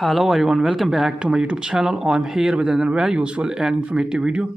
Hello everyone, welcome back to my YouTube channel. I'm here with another very useful and informative video.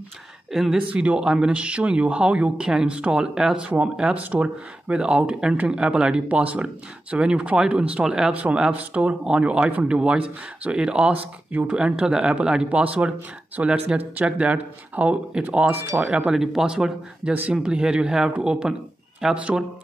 In this video, I'm going to show you how you can install apps from App Store without entering Apple ID password. So when you try to install apps from App Store on your iPhone device, so it asks you to enter the Apple ID password. So let's get check that how it asks for Apple ID password. Just simply here you'll have to open App Store.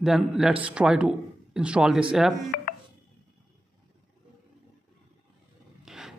Then let's try to install this app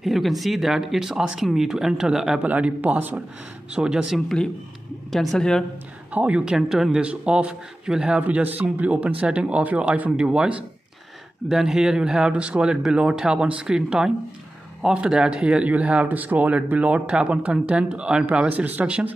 here you can see that it's asking me to enter the apple id password. So just simply cancel here. How you can turn this off? You will have to just simply open setting of your iphone device. Then here you will have to scroll it below tap on screen time. After that here you will have to scroll it below tap on content and privacy restrictions.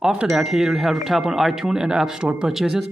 After that here you'll have to tap on itunes and app store purchases.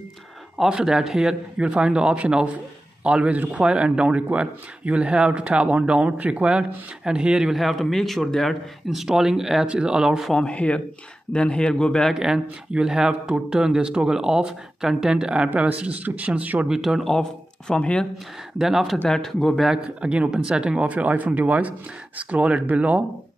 After that here you will find the option of always require and don't require. You will have to tap on don't require and here you will have to make sure that installing apps is allowed from here. Then here go back and you will have to turn this toggle off. Content and privacy restrictions should be turned off from here. Then after that go back again open setting of your iphone device. Scroll it below.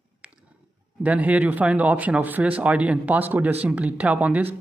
Then here you find the option of face id and passcode. Just simply tap on this.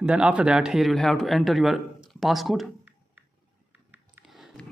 Then after that here you'll have to enter your passcode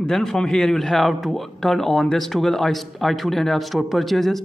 then from here you'll have to turn on this toggle i iTunes and App Store purchases.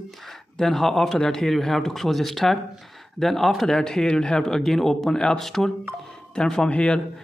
Then after that here you have to close this tab. Then after that here you'll have to again open App Store. Then from here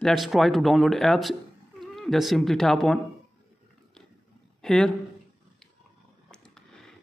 let's try to download apps. Just simply tap on here.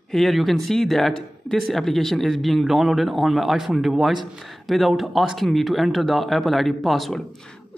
Here you can see that this application is being downloaded on my iPhone device without asking me to enter the Apple ID password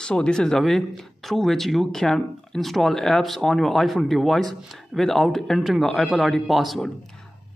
so this is the way through which you can install apps on your iphone device without entering the apple id password.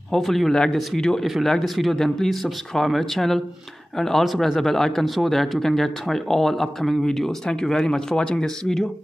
Hopefully you like this video. If you like this video then please subscribe my channel and also press the bell icon so that you can get my all upcoming videos. Thank you very much for watching this video